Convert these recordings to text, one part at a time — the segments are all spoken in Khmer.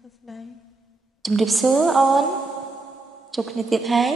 សួស្តីជំរាបសួរអូនជួបគ្នាទៀតហើយ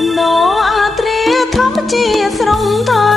ចំណោអាត្រាធម្មជាតិស្រុងថៃ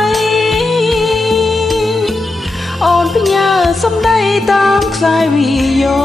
អូនបញ្ញាសំដីតាមខ្សែវិយោ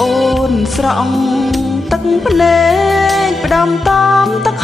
អូនស្រង់ទឹកភ្នែកផ្ដំតាមទឹក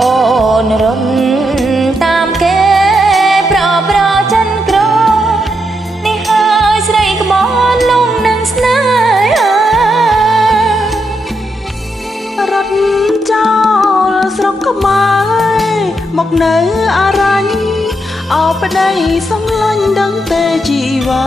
អូនរំតាមគេប្រប្រចិនក្រនេះហើយស្រីក្បនលំនឹងស្នេហារត់ចោលស្រុកខ្មែរមកនៅអារញ្ញអោប្តីសំឡាញ់ដឹងទេជីវ៉ា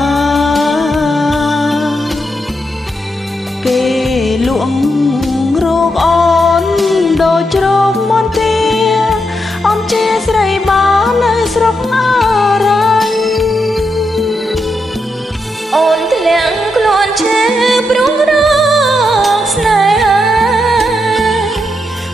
គេលួងរោគអូ ឈឺព្រោះរកស្នេហា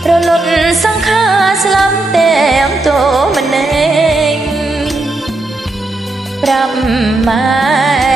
រលត់សង្ខារស្លាប់ទាំងតោម្នេញប្រាប់ម៉ែ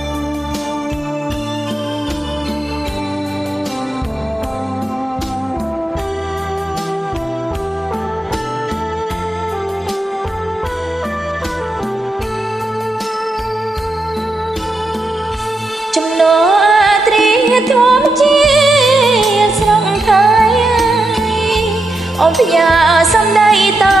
អូនពញាសំដីតា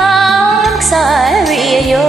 មខ្សែវិយោ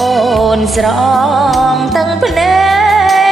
អូនស្រងទាំងភ្នែ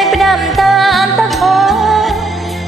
កផ្ដាំតាមទឹកហោ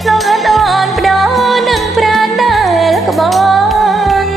លោកហត់អូនផ្ដោនឹងប្រាណដែលក្បន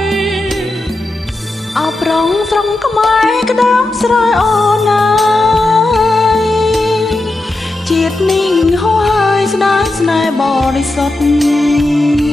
អោប្រងស្រងខ្មែរក្តាប់ស្រែអូនអើយជាតិនេះហោះហើយស្ដាយស្នេហ៍បរិសុទ្ធ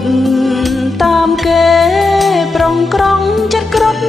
នរត់តាមគេប្រងក្រងចិត្តក្រត់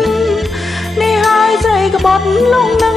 នេះហើយស្រីក្បត់លងនឹ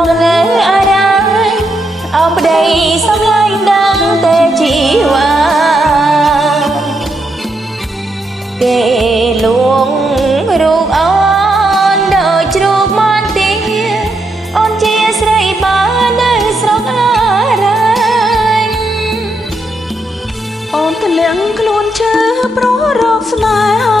លាក់ខ្លួនឈឺព្រោះរោគស្នេហា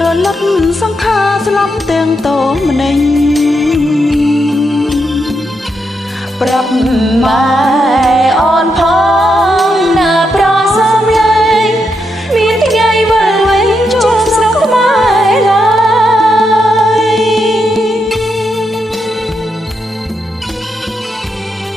រលត់សង្ខារស្លាប់ទាំងតោម្នេញប្រាប់ម៉ែអូនផងណាប្រសំលែងមានថ្ងៃវិលវែងជួបស្រុកខ្មែរឡើយ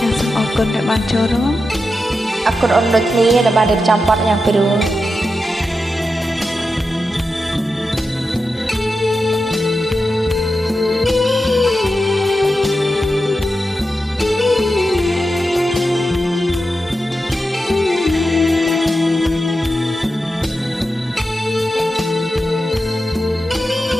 ចាសសូមអរគុណដែលបានចូលរួម អរគុណអូនដូចគ្នាដែលបានរៀបចំបទយ៉ាងពីរោះ